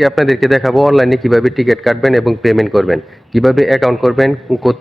আজকে আপনাদেরকে দেখাবো? অনলাইনে কীভাবে টিকিট কাটবেন এবং পেমেন্ট করবেন? কীভাবে অ্যাকাউন্ট করবেন?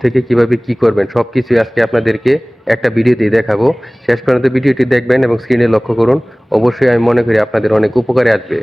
থেকে কীভাবে কি করবেন? সব কিছুই আজকে আপনাদেরকে একটা ভিডিওতে দেখাবো। শেষ পর্যন্ত ভিডিওটি দেখবেন এবং স্ক্রিনে লক্ষ্য করুন। অবশ্যই আমি মনে করি আপনাদের অনেক উপকারে আসবে।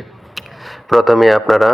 প্রথমে আপনারা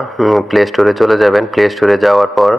প্লে স্টোরে চলে যাবেন। প্লে স্টোরে যাওয়ার পর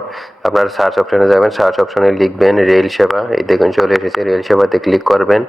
আপনারা সার্চ অপশনে যাবেন। সার্চ অপশনে লিখবেন রেল সেবা এই দেখুন, চলে এসেছে। রেল সেবাতে ক্লিক করবেন।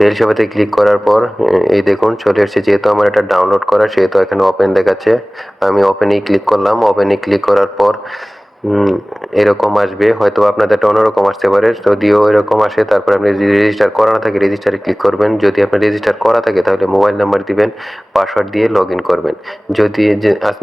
রেল সেবাতে ক্লিক করার পর এই দেখুন, চলে এসেছে। যেহেতু আমার এটা ডাউনলোড করা, সেহেতু এখানে ওপেন দেখাচ্ছে। আমি ওপেনেই ক্লিক করলাম। ওপেনে ক্লিক করার পর এরকম আসবে হয়তো আপনাদেরটা অন্যরকম আসতে পারে, যদিও এরকম আসে, তারপর আপনি যদি রেজিস্টার করা না থাকে রেজিস্টারে ক্লিক করবেন, যদি আপনার রেজিস্টার করা থাকে, তাহলে মোবাইল নাম্বার দিবেন পাসওয়ার্ড দিয়ে লগ ইন করবেন। যদি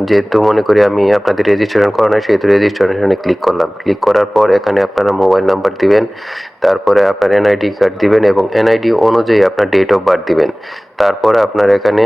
যেহেতু মনে করি আমি আপনাদের রেজিস্ট্রেশন করা নাই, সেহেতু রেজিস্ট্রেশনে ক্লিক করলাম। ক্লিক করার পর এখানে আপনারা মোবাইল নাম্বার দিবেন, তারপরে আপনার এনআইডি কার্ড দিবেন এবং এনআইডি অনুযায়ী আপনার ডেট অফ বার্থ দিবেন। তারপরে আপনার এখানে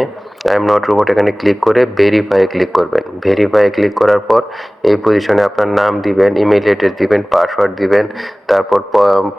আই এম নট রোবট এখানে ক্লিক করে ভেরিফাই ক্লিক করবেন। ভেরিফাই ক্লিক করার পর এই পজিশনে আপনার নাম দিবেন ইমেল অ্যাড্রেস দিবেন পাসওয়ার্ড দিবেন, তারপর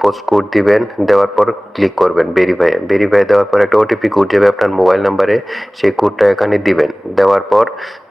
পোস্ট কোড দিবেন, দেওয়ার পর ক্লিক করবেন ভেরিফাই ভেরিফাই দেওয়ার পর একটা ওটিপি কোড যাবে আপনার মোবাইল নাম্বারে সেই কোডটা এখানে দিবেন। দেওয়ার পর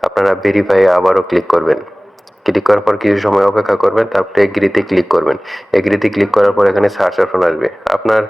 আপনারা ভেরিফাই আবারও ক্লিক করবেন। ক্লিক করার পর কিছু সময় অপেক্ষা করবেন, তারপরে এগ্রিতে ক্লিক করবেন। এগ্রিতে ক্লিক করার পর এখানে সার্চ অপশন আসবে। আপনার,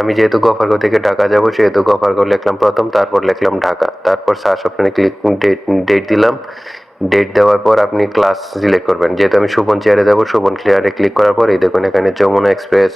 আমি যেহেতু গফারগাঁও থেকে ঢাকা যাব, সেহেতু গফারগাঁও লিখলাম প্রথম, তারপর লিখলাম ঢাকা। তারপর সার্চ অপশনে ক্লিক ডেট ডেট দিলাম। ডেট দেওয়ার পর আপনি ক্লাস সিলেক্ট করবেন। যেহেতু আমি সুবন চেয়ারে যাব সুবন ক্লিয়ারে ক্লিক করার পর এই দেখুন এখানে যমুনা এক্সপ্রেস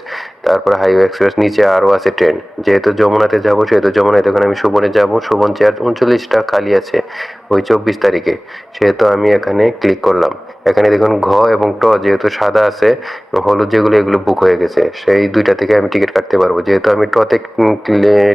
তারপর হাইওয়ে এক্সপ্রেস নিচে আরও আছে ট্রেন যেহেতু যমুনাতে যাব, সেহেতু যমুনায় দেখুন আমি সুবনে যাব। সুবন চেয়ার উনচল্লিশটা খালি আছে ওই চব্বিশ তারিখে। সেহেতু আমি এখানে ক্লিক করলাম। এখানে দেখুন ঘ এবং ট যেহেতু সাদা আছে, হলুদ যেগুলো, এগুলো বুক হয়ে গেছে। সেই দুইটা থেকে আমি টিকিট কাটতে পারব। যেহেতু আমি টতে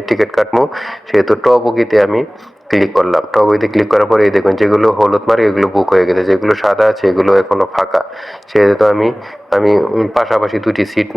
টিকিট কাটবো, সেহেতু ট বগিতে আমি ক্লিক করলাম। ট বগিতে ক্লিক করার পরে এই দেখুন, যেগুলো হলুদ মারি এগুলো বুক হয়ে গেছে। যেগুলো সাদা আছে, এগুলো এখনও ফাঁকা। সেহেতু আমি আমি পাশাপাশি দুটি সিট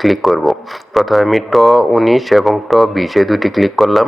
ক্লিক করব। প্রথমে আমি ট উনিশ এবং ট বিশ, এই দুটি ক্লিক করলাম।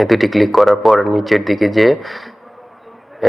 এই দুটি ক্লিক করার পর নিচের দিকে যে,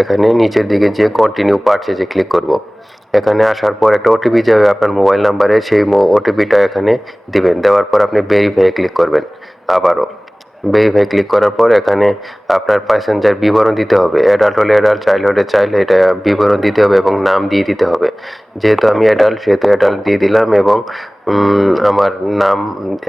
এখানে নিচের দিকে যে কন্টিনিউ পার্টসে যে ক্লিক করব। এখানে আসার পর একটা ওটিপি যাবে আপনার মোবাইল নাম্বারে সেই ওটিপিটা এখানে দিবেন। দেওয়ার পর আপনি ভেরিফাই ক্লিক করবেন। আবারও। ভেরিফাই ক্লিক করার পর এখানে আপনার প্যাসেঞ্জার বিবরণ দিতে হবে। অ্যাডাল্ট হলে অ্যাডাল্ট চাইল্ড হলে চাইল্ড এটা বিবরণ দিতে হবে এবং নাম দিয়ে দিতে হবে। যেহেতু আমি অ্যাডাল্ট সেহেতু অ্যাডাল্ট দিয়ে দিলাম এবং আমার নাম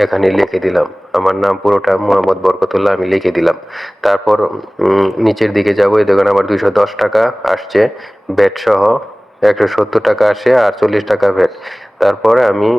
এখানে লিখে দিলাম। আমার নাম পুরোটা মোহাম্মদ বরকতুল্লাহ আমি লিখে দিলাম। তারপর নিচের দিকে যাব। এই দেখুন আমার দুইশো দশ টাকা আসছে। ব্যাট সহ একশো সত্তর টাকা আসে আর চল্লিশ টাকা ভ্যাট তারপরে আমি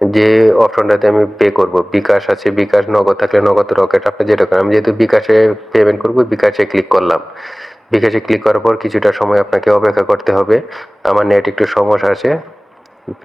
যে অপশনটাতে আমি পে করব। বিকাশ আছে, বিকাশ নগদ থাকলে নগদ রকেট, আপনি যেটা করেন, আমি যেহেতু বিকাশে পেমেন্ট করব, বিকাশে ক্লিক করলাম। বিকাশে ক্লিক করার পর কিছুটা সময় আপনাকে অপেক্ষা করতে হবে। আমার নেট একটু সমস্যা আছে।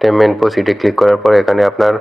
পেমেন্ট প্রসিডে ক্লিক করার পর এখানে আপনার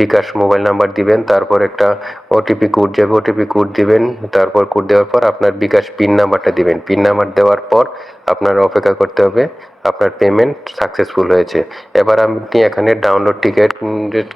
বিকাশ মোবাইল নাম্বার দিবেন, তারপর একটা ওটিপি কোড যাবে ওটিপি কোড দিবেন, তারপর কোড দেওয়ার পর আপনার বিকাশ পিন নাম্বারটা দিবেন। পিন নাম্বার দেওয়ার পর আপনার অপেক্ষা করতে হবে, আপনার পেমেন্ট সাকসেসফুল হয়েছে। এবার আপনি এখানে ডাউনলোড টিকিট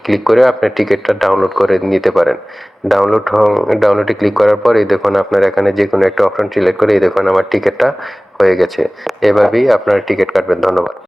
ক্লিক করে আপনার টিকিটটা ডাউনলোড করে নিতে পারেন। ডাউনলোড ডাউনলোডে ক্লিক করার পর এই দেখুন আপনার এখানে যে কোনো একটা অপশন সিলেক্ট করে এই দেখুন আমার টিকিটটা হয়ে গেছে। এভাবেই আপনার টিকিট কাটবেন। ধন্যবাদ।